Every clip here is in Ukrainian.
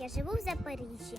я живу в Запоріжжі.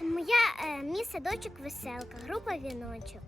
Моя е, мій садочок веселка, група віночок.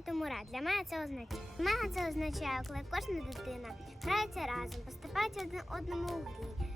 Лація катамура. Для мене це означає. Мене це означає, коли кожна дитина грається разом, поступається один одному у грі,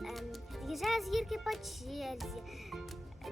ем, з'їжджає з гірки по черзі,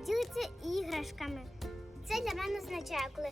ділиться іграшками. Це для мене означає, коли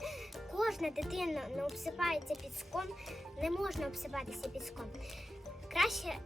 кожна дитина не обсипається піском, не можна обсипатися піском. Краще,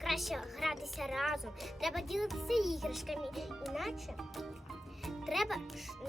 краще гратися разом. Треба ділитися іграшками, іначе треба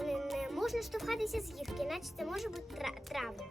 не можна штовхатися з гірки, наче це може бути тра- травма.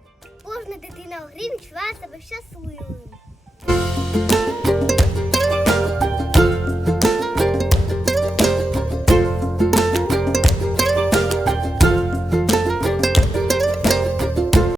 Кожна дитина у грі відчуває себе щасливою.